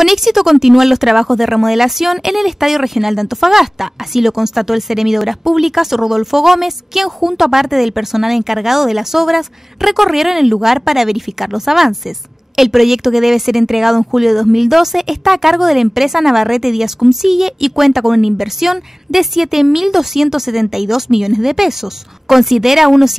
Con éxito continúan los trabajos de remodelación en el Estadio Regional de Antofagasta, así lo constató el Ceremi de Obras Públicas Rodolfo Gómez, quien junto a parte del personal encargado de las obras recorrieron el lugar para verificar los avances. El proyecto que debe ser entregado en julio de 2012 está a cargo de la empresa Navarrete Díaz Cumcille y cuenta con una inversión de 7.272 millones de pesos. Considera unos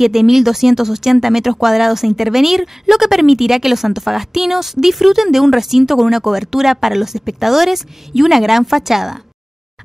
7.280 metros cuadrados a intervenir, lo que permitirá que los antofagastinos disfruten de un recinto con una cobertura para los espectadores y una gran fachada.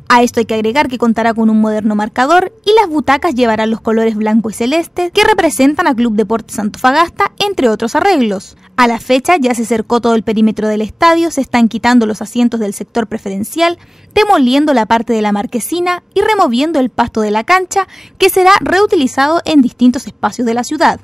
A esto hay que agregar que contará con un moderno marcador y las butacas llevarán los colores blanco y celeste que representan a Club Deportes Antofagasta, entre otros arreglos. A la fecha ya se cercó todo el perímetro del estadio, se están quitando los asientos del sector preferencial, demoliendo la parte de la marquesina y removiendo el pasto de la cancha que será reutilizado en distintos espacios de la ciudad.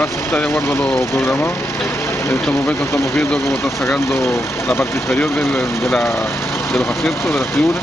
Está de acuerdo a lo programado. En estos momentos estamos viendo cómo están sacando la parte inferior de los asientos, de las tribunas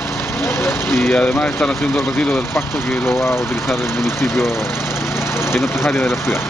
y además están haciendo el retiro del pasto que lo va a utilizar el municipio en otras áreas de la ciudad.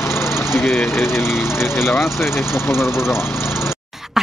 Así que el, el avance es conforme a lo programado.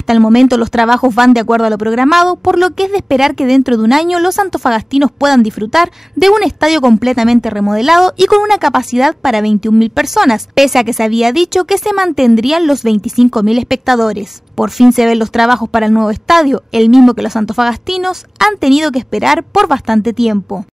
Hasta el momento los trabajos van de acuerdo a lo programado, por lo que es de esperar que dentro de un año los antofagastinos puedan disfrutar de un estadio completamente remodelado y con una capacidad para 21.000 personas, pese a que se había dicho que se mantendrían los 25.000 espectadores. Por fin se ven los trabajos para el nuevo estadio, el mismo que los antofagastinos han tenido que esperar por bastante tiempo.